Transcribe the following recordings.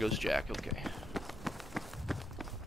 goes Jack. Okay.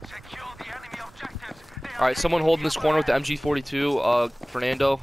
Secure the enemy objectives. They are All right, someone holding this corner with the. MG42. Uh, Fernando.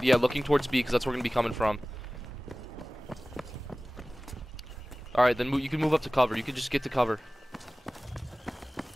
Yeah, looking towards B because that's where we're gonna be coming from. All right, then you can move up to cover. You can just get to cover.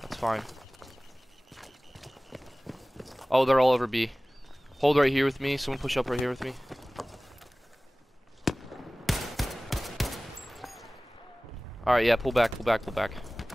That's fine. Oh, they're all over B. Hold right here with me. Someone push up right here with me. All right, yeah, pull back, pull back, pull back,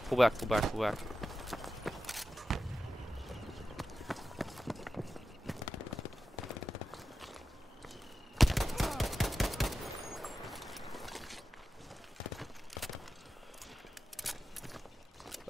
pull back, pull back, pull back.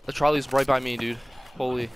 The trolley's right by me, dude. Holy.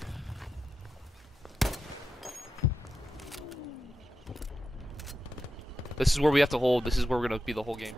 This is where we have to hold. This is where we're gonna be the whole game.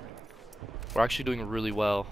We're actually doing really well.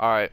Alright.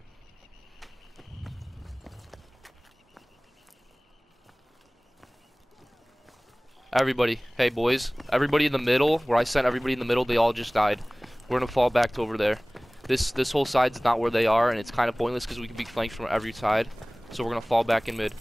Everybody, hey boys, everybody in the middle, where I sent everybody in the middle, they all just died. We're gonna fall back to over there. This this whole side's not where they are, and it's kind of pointless because we can be flanked from every side. So we're gonna fall back in mid.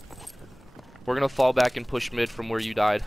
We're gonna fall back and push mid from where you died.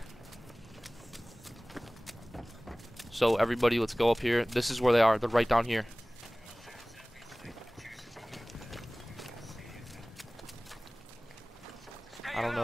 So everybody, let's go up here. This is where they are. They're right down here.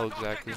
Know exactly.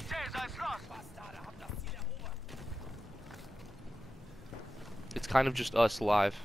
It's kind of just us live,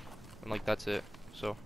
and like that's it. So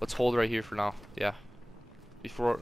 let's hold right here for now. Yeah. Before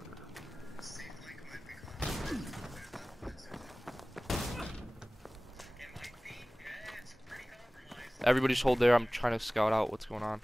everybody just hold there. I'm trying to scout out what's going on.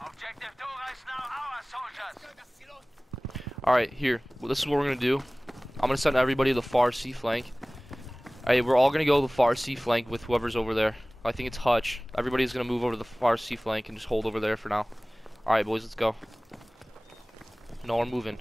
Objective Dora is now our soldiers. All right, here. Well, this is what we're gonna do. I'm gonna send everybody to the far C flank. Alright, we're all gonna go to the far C flank with whoever's over there. I think it's Hutch. Everybody's gonna move over to the far C flank and just hold over there for now. Alright, boys, let's go. No, we're moving.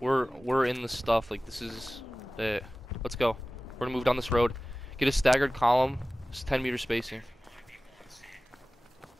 We're we're in the stuff. Like this is it. Let's go. We're gonna move down this road. Get a staggered column. It's 10 meter spacing.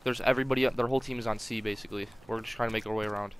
There's everybody. Their whole team is on C basically. We're just trying to make our way around.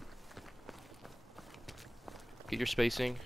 Get your spacing.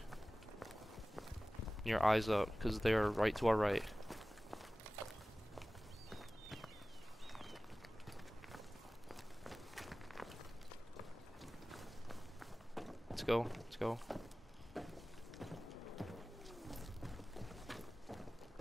Your eyes up, because they are right to our right. Let's go, let's go.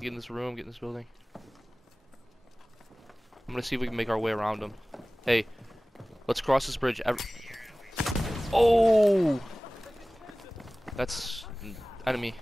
Get in this room, get in this building. I'm gonna see if we can make our way around them. Hey, let's cross this bridge. Ev oh! That's enemy.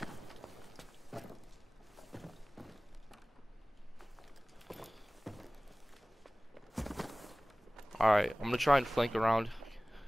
Alright, I'm gonna try and flank around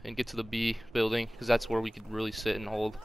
and get to the B building because that's where we could really sit and hold.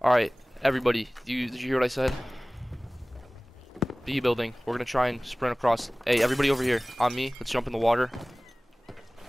Alright, everybody, you, did you hear what I said? B building. We're gonna try and sprint across. Hey, everybody over here, on me. Let's jump in the water.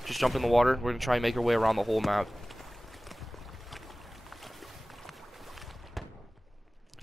Just jump in the water. We're gonna try and make our way around the whole map.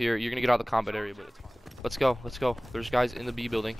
Here, you're gonna get out of the combat area, but it's fine. Let's go, let's go. There's guys in the B building.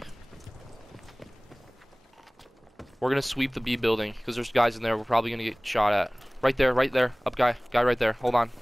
We're gonna sweep the B building because there's guys in there. We're probably gonna get shot at. Right there, right there. Up, guy, guy, right there. Hold on.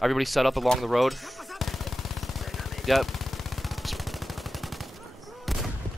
Everybody set up along the road. Yep.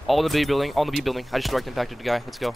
All in the B building. All in the B building. I just direct impacted the guy. Let's go.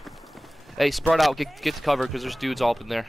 Hey, spread out. Get get to cover because there's dudes all up in there.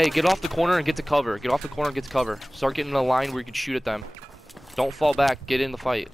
Hey, get off the corner and get to cover. Get off the corner and get to cover. Start getting in a line where you can shoot at them. Don't fall back. Get in the fight.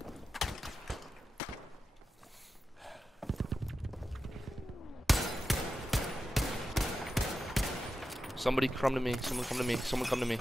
Somebody come to me. Someone come to me. Someone come to me.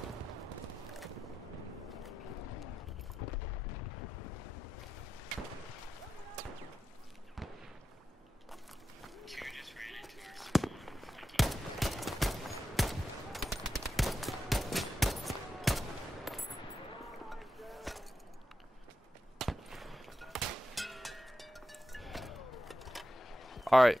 Alright.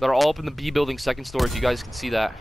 They're all up in the B building, second story, if you guys can see that.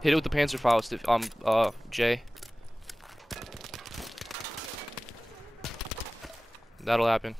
Hit it with the Panzerfaust, if, um, uh, Jay. That'll happen.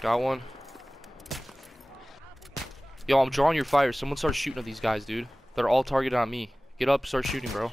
Got one. Yo, I'm drawing your fire. Someone start shooting at these guys, dude. They're all targeted on me. Get up, start shooting, bro.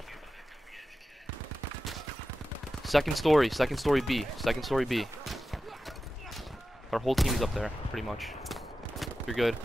Second story, second story B, second story B. Our whole team's up there, pretty much. You're good.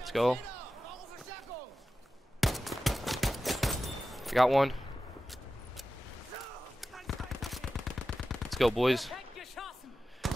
Let's go. I got one. Let's go, boys.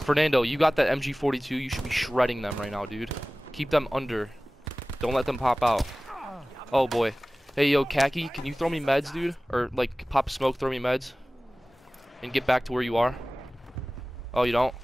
Fernando, you got that MG42. You should be shredding them right now, dude. Keep them under. Don't let them pop out. Oh, boy. Hey, yo, Khaki, can you throw me meds, dude? Or, like, pop smoke, throw me meds? And get back to where you are? Oh, you don't?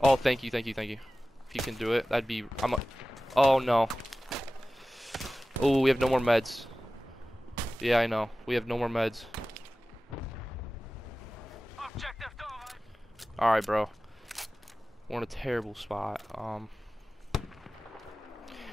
Oh, thank you, thank you, thank you. If you can do it, that'd be... I'm a, Oh, no. Oh, we have no more meds. Yeah, I know. We have no more meds. Alright, bro. We're in a terrible spot. Um.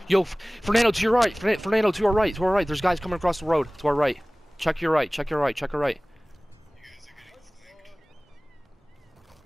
Yo, Fernando, to your right. Fernando, to our right. To our right. There's guys coming across the road. To our right. Check your right. Check your right. Check your right.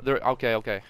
There. Okay. Okay.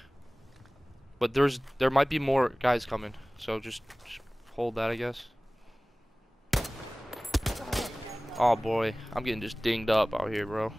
But there's there might be more guys coming. So just, just hold that, I guess. Oh boy, I'm getting just dinged up out here, bro.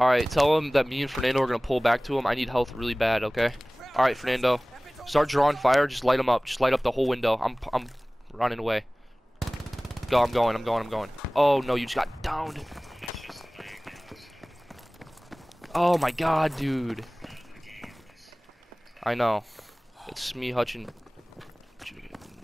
Alright, tell him that me and Fernando are gonna pull back to him. I need health really bad, okay? Alright, Fernando. Start drawing fire, just light them up. Just light up the whole window. I'm I'm running away. Go, I'm going, I'm going, I'm going. Oh no, you just got downed. Oh my god, dude. I know. It's me, Hutchin.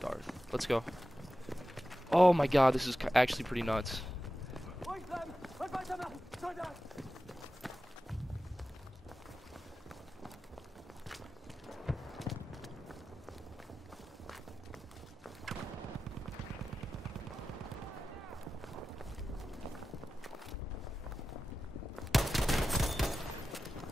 Darth. Let's go. Oh my god, this is actually pretty nuts.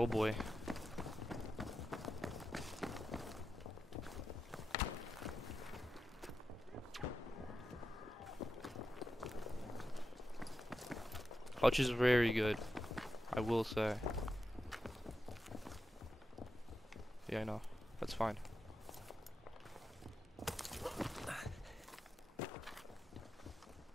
Oh boy. Hutch is very good. I will say. Yeah, I know. That's fine.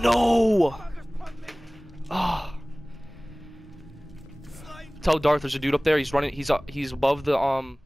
No! Ah. Tell Darth there's a dude up there. He's running. He's uh, he's above the um.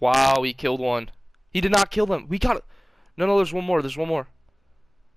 Wow, he killed one. He did not kill them. We got. No, no. There's one more. There's one more.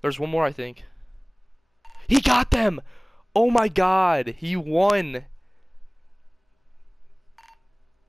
There's one more. I think. He got them. Oh my God. He won.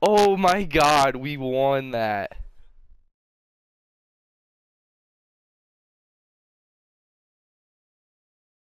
Oh my God. We won that.